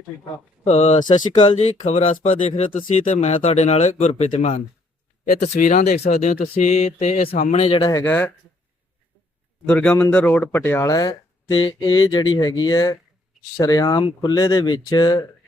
ਅ, ਸਤਿ ਸ਼੍ਰੀ ਅਕਾਲ ਜੀ। ਖਬਰ ਆਸਪਾ ਦੇਖ ਰਹੇ ਹੋ ਤੁਸੀਂ ਤੇ ਮੈਂ ਤੁਹਾਡੇ ਨਾਲ ਗੁਰਪ੍ਰੀਤ ਮਾਨ। ਇਹ ਤਸਵੀਰਾਂ ਦੇਖ ਸਕਦੇ ਹੋ ਤੁਸੀਂ ਤੇ ਇਹ ਸਾਹਮਣੇ ਜਿਹੜਾ ਹੈਗਾ ਦੁਰਗਾ ਮੰਦਿਰ ਰੋਡ ਪਟਿਆਲਾ ਹੈ ਤੇ ਇਹ ਜਿਹੜੀ ਹੈਗੀ ਹੈ ਸ਼ਰੇਆਮ ਖੁੱਲੇ ਦੇ ਵਿੱਚ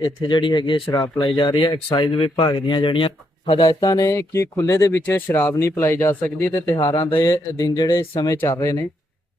ਇੱਥੇ ਜਿਹੜੀ ਹੈਗੀ ਹੈ ਸ਼ਰਾਬ ਪਲਾਈ ਜਾ ਰਹੀ ਹੈ। ਐਕਸਾਈਜ਼ ਵਿਭਾਗ ਦੀਆਂ ਜਿਹੜੀਆਂ ਹਦਾਇਤਾਂ ਨੇ ਕਿ ਖੁੱਲੇ ਦੇ ਵਿੱਚ ਸ਼ਰਾਬ ਨਹੀਂ ਪਲਾਈ ਜਾ ਸਕਦੀ ਤੇ ਤਿਹਾਰਾਂ ਦੇ ਦਿਨ ਜਿਹੜੇ ਇਸ ਸਮੇਂ ਚੱਲ ਰਹੇ ਨੇ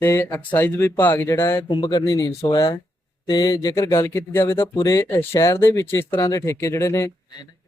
ਤੇ ਐਕਸਾਈਜ਼ ਵਿਭਾਗ ਜਿਹੜਾ ਹੈ ਕੁੰਭਕਰਨੀ ਨੀਂਦ ਸੋਇਆ ਹੈ। ਤੇ ਜੇਕਰ ਗੱਲ ਕੀਤੀ ਜਾਵੇ ਤਾਂ ਪੂਰੇ ਸ਼ਹਿਰ ਦੇ ਵਿੱਚ ਇਸ ਤਰ੍ਹਾਂ ਦੇ ਠੇਕੇ ਜਿਹੜੇ ਨੇ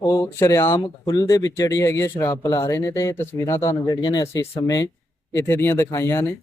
ਉਹ ਸ਼ਰੇਆਮ ਖੁੱਲ ਦੇ ਵਿੱਚ ਜਿਹੜੀ ਹੈਗੀ ਹੈ ਸ਼ਰਾਬ ਪਿਲਾ ਰਹੇ ਨੇ ਤੇ ਇਹ ਤਸਵੀਰਾਂ ਤੁਹਾਨੂੰ ਜਿਹੜੀਆਂ ਨੇ ਅਸੀਂ ਇਸ ਸਮੇਂ ਇੱਥੇ ਦੀਆਂ ਦਿਖਾਈਆਂ ਨੇ।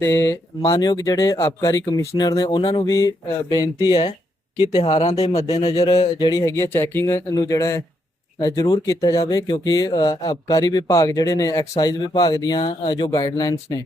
ਤੇ ਮਾਨਯੋਗ ਜਿਹੜੇ ਆਬਕਾਰੀ ਕਮਿਸ਼ਨਰ ਨੇ ਉਹਨਾਂ ਨੂੰ ਵੀ ਬੇਨਤੀ ਹੈ ਕਿ ਤਿਹਾਰਾਂ ਦੇ ਮੱਦੇਨਜ਼ਰ ਜਿਹੜੀ ਹੈਗੀ ਹੈ ਚੈਕਿੰਗ ਨੂੰ ਜਿਹੜਾ ਜ਼ਰੂਰ ਕੀਤਾ ਜਾਵੇ ਕਿਉਂਕਿ ਅ, ਆਬਕਾਰੀ ਵਿਭਾਗ ਜਿਹੜੇ ਨੇ ਐਕਸਾਈਜ਼ ਵਿਭਾਗ ਦੀਆਂ ਜੋ ਗਾਈਡਲਾਈਨਸ ਨੇ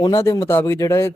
ਉਹਨਾਂ ਦੇ ਮੁਤਾਬਿਕ ਜਿਹੜਾ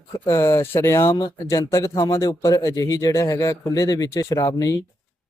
ਸ਼ਰੇਆਮ ਜਨਤਕ ਥਾਵਾਂ ਦੇ ਉੱਪਰ ਅਜਿਹੀ ਜਿਹੜਾ ਹੈਗਾ ਖੁੱਲੇ ਦੇ ਵਿੱਚ ਸ਼ਰਾਬ ਨਹੀਂ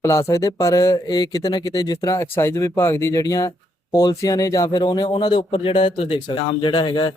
ਪਿਲਾ ਸਕਦੇ ਪਰ ਇਹ ਕਿਤੇ ਨਾ ਕਿਤੇ ਜਿਸ ਤਰ੍ਹਾਂ ਐਕਸਾਈਜ਼ ਵਿਭਾਗ ਦੀ ਜਿਹੜੀਆਂ ਪਾਲਿਸੀਆਂ ਨੇ ਜਾਂ ਫਿਰ ਉਹਨੇ ਉਹਨਾਂ ਦੇ ਉੱਪਰ ਜਿਹੜਾ ਤੁਸੀਂ ਦੇਖ ਸਕਦੇ ਆਮ ਜਿਹੜਾ ਹੈਗਾ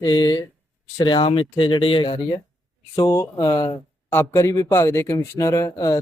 ਇਹ ਸ਼ਰੇਆਮ ਇੱਥੇ ਜਿਹੜੀ ਹੈ ਆ ਰਹੀ ਹੈ। ਸੋ ਅ, ਆਬਕਾਰੀ ਵਿਭਾਗ ਦੇ ਕਮਿਸ਼ਨਰ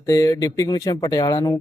ਤੇ ਡਿਪਟੀ ਕਮਿਸ਼ਨਰ ਪਟਿਆਲਾ ਨੂੰ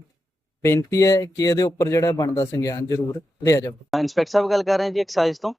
ਬੇਨਤੀ ਹੈ ਕਿ ਇਹਦੇ ਉੱਪਰ ਜਿਹੜਾ ਬਣਦਾ ਸੰਗਿਆਨ ਜ਼ਰੂਰ ਲਿਆ ਜਾਵੇ। ਇੰਸਪੈਕਟਰ ਸਾਹਿਬ ਗੱਲ ਕਰ ਰਹੇ ਜੀ ਐਕਸਾਈਜ਼ ਤੋਂ?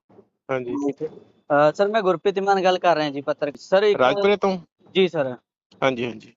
ਹਾਂਜੀ। ਸਰ ਮੈਂ ਗੁਰਪ੍ਰੀਤ ਇਮਾਨ ਗੱਲ ਕਰ ਰਿਹਾ ਜੀ ਪੱਤਰ ਸਰ ਇੱਕ ਰਾਜਪੁਰੇ ਤੋਂ? ਜੀ ਸਰ। ਹਾਂਜੀ ਹਾਂਜੀ।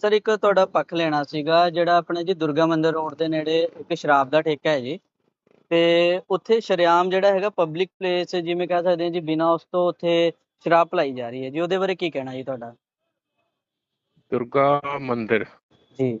ਸਰ ਇੱਕ ਤੁਹਾਡਾ ਪੱਖ ਲੈਣਾ ਸੀਗਾ ਜਿਹੜਾ ਆਪਣੇ ਜੀ ਦੁਰਗਾ ਮੰਦਿਰ ਰੋਡ ਦੇ ਨੇੜੇ ਇੱਕ ਸ਼ਰਾਬ ਦਾ ਠੇਕਾ ਹੈ ਜੀ। ਤੇ ਉੱਥੇ ਸ਼ਰੇਆਮ ਜਿਹੜਾ ਹੈਗਾ ਪਬਲਿਕ ਪਲੇਸ ਜਿਵੇਂ ਕਹਿ ਸਕਦੇ ਹਾਂ ਜੀ ਬਿਨਾਂ ਉਸ ਤੋਂ ਉੱਥੇ ਸ਼ਰਾਬ ਪਲਾਈ ਜਾ ਰਹੀ ਹੈ ਜੀ। ਉਹਦੇ ਬਾਰੇ ਕੀ ਕਹਿਣਾ ਜੀ ਤੁਹਾਡਾ? ਦੁਰਗਾ ਮੰਦਿਰ? ਜੀ।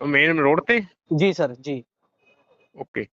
ਮੇਨ ਰੋਡ ਤੇ? ਜੀ ਸਰ ਜੀ। ਓਕੇ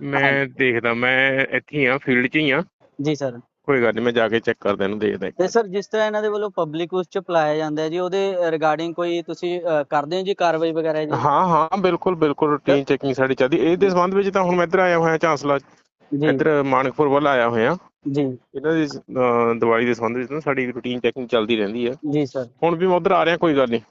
ਮੈਂ ਦੇਖਦਾ ਮੈਂ ਇੱਥੇ ਹੀ ਆ ਫੀਲਡ 'ਚ ਹੀ ਆ ਜੀ ਸਰ। ਕੋਈ ਗੱਲ ਨਹੀਂ ਮੈਂ ਜਾ ਕੇ ਚੈੱਕ ਕਰਦਾ ਇਹਨੂੰ ਦੇਖਦਾ ਇੱਕ ਤੇ ਸਰ ਜਿਸ ਤਰ੍ਹਾਂ ਇਹਨਾਂ ਦੇ ਵੱਲੋਂ ਪਬਲਿਕ ਉਸ ਚ ਪਲਾਇਆ ਜਾਂਦਾ ਹੈ ਜੀ ਉਹਦੇ ਰਿਗਾਰਡਿੰਗ ਕੋਈ ਤੁਸੀਂ ਕਰਦੇ ਹੋ ਜੀ ਕਾਰਵਾਈ ਵਗੈਰਾ ਜੀ? ਹਾਂ ਹਾਂ ਬਿਲਕੁਲ ਬਿਲਕੁਲ ਰੂਟੀਨ ਚੈਕਿੰਗ ਸਾਡੀ ਚੱਲਦੀ। ਇਹਦੇ ਸੰਬੰਧ ਵਿੱਚ ਤਾਂ ਹੁਣ ਮੈਂ ਇੱਧਰ ਆਇਆ ਹੋਇਆ ਚਾਂਸਲਾ ਜੀ। ਇੱਧਰ ਮਾਨਕਪੁਰ ਵੱਲ ਆਇਆ ਹੋਇਆ। ਜੀ। ਇਹਨਾਂ ਦੀ ਅਹ, ਦੀਵਾਲੀ ਦੇ ਸੰਬੰਧ ਵਿੱਚ ਨਾ ਸਾਡੀ ਰੂਟੀਨ ਚੈਕਿੰਗ ਚੱਲਦੀ ਰਹਿੰਦੀ ਆ ਜੀ ਸਰ। ਹੁਣ ਵੀ ਮੈਂ ਉੱਧਰ ਆ ਰਿਹਾ ਕੋਈ ਗੱਲ ਨਹੀਂ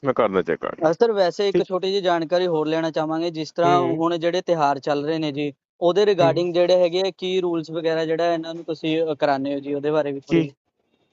ਮੈਂ ਕਰਦਾ ਚੈੱਕ ਅ, ਸਰ ਵੈਸੇ ਇੱਕ ਠੀਕ। ਛੋਟੀ ਜਿਹੀ ਜਾਣਕਾਰੀ ਹੋਰ ਲੈਣਾ ਚਾਹਾਂਗੇ ਜਿਸ ਤਰ੍ਹਾਂ ਹਮ। ਹੁਣ ਜਿਹੜੇ ਤਿਹਾਰ ਚੱਲ ਰਹੇ ਨੇ ਜੀ ਉਹਦੇ ਰਿਗਾਰਡਿੰਗ ਜਿਹੜੇ ਹੈਗੇ ਆ, ਕੀ ਰੂਲਸ ਵਗੈਰਾ ਜਿਹੜਾ ਇਹਨਾਂ ਨੂੰ ਤੁਸੀਂ ਕਰਾਉਂਦੇ ਹੋ ਜੀ ਉਹਦੇ ਬਾਰੇ ਵੀ ਕੀ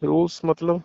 ਰੂਲਸ ਮਤਲਬ?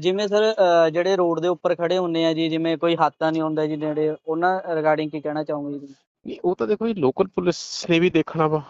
ਜਿਵੇਂ ਸਰ ਜਿਹੜੇ ਰੋਡ ਦੇ ਉੱਪਰ ਖੜੇ ਹੁੰਦੇ ਆ ਜੀ ਜਿਵੇਂ ਕੋਈ ਹਾਦਸਾ ਨਹੀਂ ਹੁੰਦਾ ਜੀ ਨੇੜੇ ਉਹਨਾਂ ਰਿਗਾਰਡਿੰਗ ਕੀ ਕਹਿਣਾ ਚਾਹੋਗੇ ਜੀ? ਨਹੀਂ ਉਹ ਤਾਂ ਦੇਖੋ ਜੀ ਲੋਕਲ ਪੁਲਿਸ ਨੇ ਵੀ ਦੇਖਣਾ ਵਾ।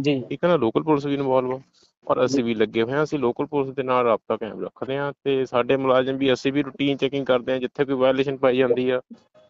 ਜੀ। ਠੀਕ ਹੈ ਨਾ ਲੋਕਲ ਪੁਲਿਸ ਵੀ ਇਨਵੋਲਵ ਆ ਔਰ ਅਸੀਂ ਵੀ ਲੱਗੇ ਹੋਏ ਹਾਂ ਅਸੀਂ ਲੋਕਲ ਪੁਲਿਸ ਦੇ ਨਾਲ ਰਾਬਤਾ ਕਾਇਮ ਰੱਖਦੇ ਹਾਂ ਤੇ ਸਾਡੇ ਮੁਲਾਜ਼ਮ ਵੀ ਅਸੀਂ ਵੀ ਰੂਟੀਨ ਚੈਕਿੰਗ ਕਰਦੇ ਹਾਂ ਜਿੱਥੇ ਕੋਈ ਵਾਇਓਲੇਸ਼ਨ ਪਾਈ ਜਾਂਦੀ ਆ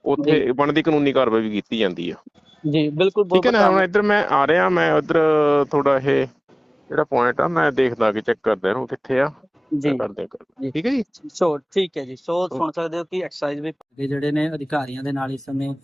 ਉੱਥੇ ਬਣਦੀ ਕਾਨੂੰਨੀ ਕਾਰਵਾਈ ਵੀ ਕੀਤੀ ਜਾਂਦੀ ਆ। ਜੀ ਬਿਲਕੁਲ ਬਹੁਤ ਠੀਕ ਹੈ ਨਾ ਹੁਣ ਇੱਧਰ ਮੈਂ ਆ ਰਿਹਾ ਮੈਂ ਉੱਧਰ ਥੋੜਾ ਇਹ ਜਿਹੜਾ ਪੁਆਇੰਟ ਆ ਮੈਂ ਦੇਖਦਾ ਕਿ ਚੈੱਕ ਕਰਦਾ ਇਹਨੂੰ ਕਿੱਥੇ ਆ। ਜੀ। ਕਰਦੇ। ਜੀ। ਠੀਕ ਹੈ ਜੀ? ਸੋ ਠੀਕ ਹੈ ਜੀ। ਸੋ ਸੁਣ ਸਕਦੇ ਹੋ ਕਿ ਐਕਸਾਈਜ਼ ਵਿਭਾਗ ਦੇ ਜਿਹੜੇ ਨੇ ਅਧਿਕਾਰੀਆਂ ਦੇ ਨਾਲ ਇਸ ਸਮੇਂ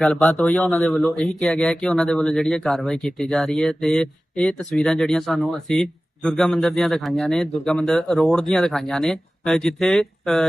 ਗੱਲਬਾਤ ਹੋਈ ਹੈ ਉਹਨਾਂ ਦੇ ਵੱਲੋਂ ਇਹੀ ਕਿਹਾ ਗਿਆ ਕਿ ਉਹਨਾਂ ਦੇ ਵੱਲੋਂ ਜਿਹੜੀ ਇਹ ਕਾਰਵਾਈ ਕੀਤੀ ਜਾ ਰਹੀ ਹੈ ਤੇ ਇਹ ਤਸਵੀਰਾਂ ਜਿਹੜੀਆਂ ਤੁਹਾਨੂੰ ਅਸੀਂ ਦੁਰਗਾ ਮੰਦਿਰ ਦੀਆਂ ਦਿਖਾਈਆਂ ਨੇ ਦੁਰਗਾ ਮੰਦਿਰ ਰੋਡ ਦੀਆਂ ਦਿਖਾਈਆਂ ਨੇ। ਜਿੱਥੇ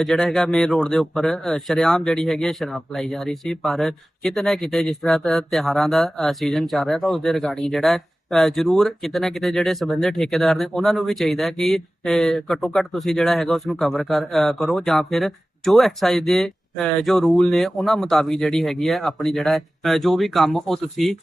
ਜਿਹੜਾ ਹੈਗਾ ਮੇਨ ਰੋਡ ਦੇ ਉੱਪਰ ਅ, ਸ਼ਰੇਆਮ ਜਿਹੜੀ ਹੈਗੀ ਹੈ ਸ਼ਰਾਬ ਪਲਾਈ ਜਾ ਰਹੀ ਸੀ। ਪਰ ਕਿਤੇ ਨਾ ਕਿਤੇ ਜਿਸ ਤਰ੍ਹਾਂ ਤ- ਤਿਉਹਾਰਾਂ ਦਾ ਸੀਜ਼ਨ ਚੱਲ ਰਿਹਾ ਤਾਂ ਉਸ ਦੇ ਰਿਗਾਰਡਿੰਗ ਜਿਹੜਾ ਜ਼ਰੂਰ ਕਿਤੇ ਨਾ ਕਿਤੇ ਜਿਹੜੇ ਸੰਬੰਧਿਤ ਠੇਕੇਦਾਰ ਨੇ ਉਹਨਾਂ ਨੂੰ ਵੀ ਚਾਹੀਦਾ ਕਿ ਘੱਟੋ ਘੱਟ ਤੁਸੀਂ ਜਿਹੜਾ ਹੈਗਾ ਉਸ ਨੂੰ ਕਵਰ ਕਰੋ ਜਾਂ ਫਿਰ ਜੋ ਐਕਸਾਈਜ਼ ਦੇ ਜੋ ਰੂਲ ਨੇ ਉਹਨਾਂ ਮੁਤਾਬਿਕ ਜਿਹੜੀ ਹੈਗੀ ਹੈ ਆਪਣੀ ਜਿਹੜਾ ਜੋ ਵੀ ਕੰਮ ਉਹ ਤੁਸੀਂ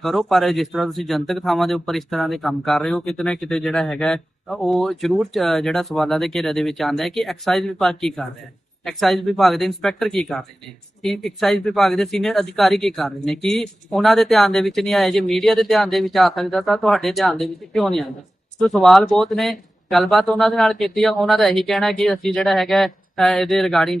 ਕਰੋ। ਪਰ ਜਿਸ ਤਰ੍ਹਾਂ ਤੁਸੀਂ ਜਨਤਕ ਥਾਵਾਂ ਦੇ ਉੱਪਰ ਇਸ ਤਰ੍ਹਾਂ ਦੇ ਕੰਮ ਕਰ ਰਹੇ ਹੋ, ਕਿਤੇ ਨਾ ਕਿਤੇ ਜਿਹੜਾ ਹੈਗਾ ਉਹ ਜ਼ਰੂਰ ਜਿਹੜਾ ਸਵਾਲਾਂ ਦੇ ਘੇਰੇ ਦੇ ਵਿੱਚ ਆਉਂਦਾ ਹੈ ਕਿ ਐਕਸਾਈਜ਼ ਵਿਭਾਗ ਕੀ ਕਰ ਰਿਹਾ ਹੈ। ਐਕਸਾਈਜ਼ ਵਿਭਾਗ ਦੇ ਇੰਸਪੈਕਟਰ ਕੀ ਕਰ ਰਹੇ ਨੇ? ਕਿ ਐਕਸਾਈਜ਼ ਵਿਭਾਗ ਦੇ ਸੀਨੀਅਰ ਅਧਿਕਾਰੀ ਕੀ ਕਰ ਰਹੇ ਨੇ? ਕਿ ਉਹਨਾਂ ਦੇ ਧਿਆਨ ਦੇ ਵਿੱਚ ਨਹੀਂ ਆਇਆ ਜੇ ਮੀਡੀਆ ਦੇ ਧਿਆਨ ਦੇ ਵਿੱਚ ਆ ਸਕਦਾ ਤਾਂ ਤੁਹਾਡੇ ਧਿਆਨ ਦੇ ਵਿੱਚ ਕਿਉਂ ਨਹੀਂ ਆਉਂਦਾ? ਸੋ ਸਵਾਲ ਬਹੁਤ ਨੇ। ਗੱਲਬਾਤ ਉਹਨਾਂ ਦੇ ਨਾਲ ਕੀਤੀ ਆ। ਉਹਨਾਂ ਦਾ ਇਹੀ ਕਹਿਣਾ ਕਿ ਅਸੀਂ ਜਿਹੜਾ ਹੈਗਾ ਇਹਦੇ ਰਿਗਾਰਡਿੰਗ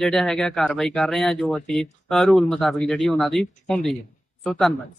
ਜਿਹੜਾ ਹੈਗਾ ਕਾਰਵਾਈ ਕਰ ਰਹੇ ਹਾਂ ਜੋ ਅਸੀਂ ਰੂਲ ਮੁਤਾਬਿਕ ਜਿਹੜੀ ਉਹਨਾਂ ਦੀ ਹੁੰਦੀ ਹੈ। ਸੋ ਧੰਨਵਾਦ।